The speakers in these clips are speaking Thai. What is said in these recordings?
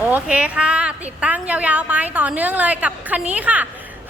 โอเคค่ะ ติดตั้งยาวๆไปต่อเนื่องเลยกับคันนี้ค่ะ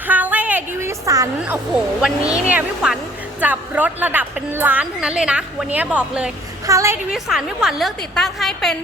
Harley Davidson โอ้โห วันนี้เนี่ยพี่ขวัญจับรถระดับเป็นล้านทั้งนั้นเลยนะ วันนี้บอกเลย Harley Davidson พี่ขวัญเลือกติดตั้งให้เป็น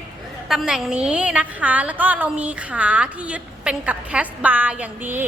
ตำแหน่งนี้นะคะ แล้วก็เรามีขาที่ยึดเป็นกับแคสบาร์อย่างดี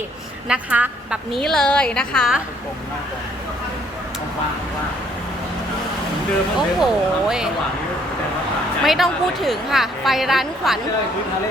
นะคะ แบบนี้เลยนะคะตรงหน้าตรงว่างๆว่างๆเหมือนเดิมเหมือนเดิมโอ้โห ไม่ต้องพูดถึงค่ะไฟร้านขวัญนี่เลยคือทะเล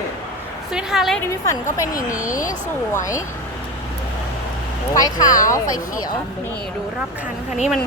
สวิตฮาเลย์ดิวิฟันก็เป็นอย่างนี้สวย ไฟขาวไฟเขียวนี่ดูรอบคันคันนี้มัน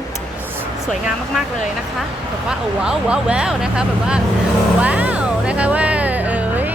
สวยงามมากๆเลยนะคะแบบว่าว้าวว้าวว้าวนะคะแบบว่าว้าวนะคะว่าเอ้ย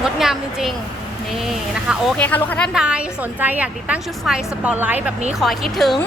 งดงามจริงๆนี่นะคะโอเคค่ะลูกค้าท่านใดสนใจอยากติดตั้งชุดไฟสปอตไลท์แบบนี้ขอคิดถึง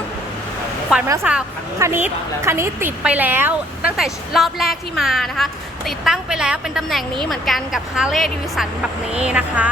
ขวัญมาแล้วสาวคันนี้คันนี้ติดไปแล้วตั้งแต่รอบแรกที่มานะคะ ติดตั้งไปแล้วเป็นตำแหน่งนี้เหมือนกันกับ Harley Davidson แบบนี้นะคะ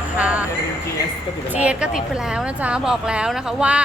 นะคะ GS ก็ติดไปเจียดก็ติดไปแล้วนะจ๊ะ บอกแล้วนะคะว่า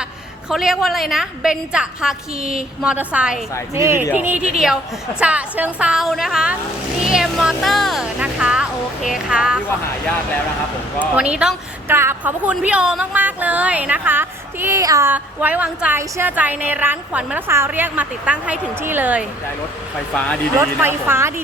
เขาเรียกว่าอะไรนะเบนจภาคีมอเตอร์ไซค์นี่ที่นี่ที่เดียวจะเชิงเซานะคะ DM Motor นะคะ โอเคค่ะที่ว่าหายากแล้วนะครับผมก็วันนี้ต้องกราบขอบพระคุณพี่โอมาก ๆ เลยนะคะ ที่อ่าไว้วางใจเชื่อใจในร้านขวัญมรสาวเรียกมาติดตั้งให้ถึงที่เลย ได้รถไฟฟ้าดีๆรถไฟฟ้าดี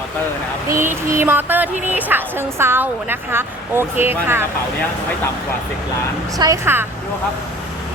มอเตอร์นะครับ DT Motor ที่นี่ฉะเชิงเซานะคะ โอเคว่าในค่ะกระเป๋าเนี้ยไม่ต่ำกว่า 10 ล้าน ใช่ค่ะพี่โอครับ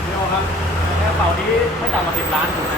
พี่โอครับในกระเป๋านี้ไม่ต่ำกว่า 10 ล้านถูกไหม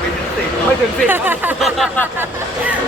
ไม่ถึงสิบไม่ถึงสิบครับ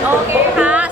โอเคค่ะสวัสดีค่ะ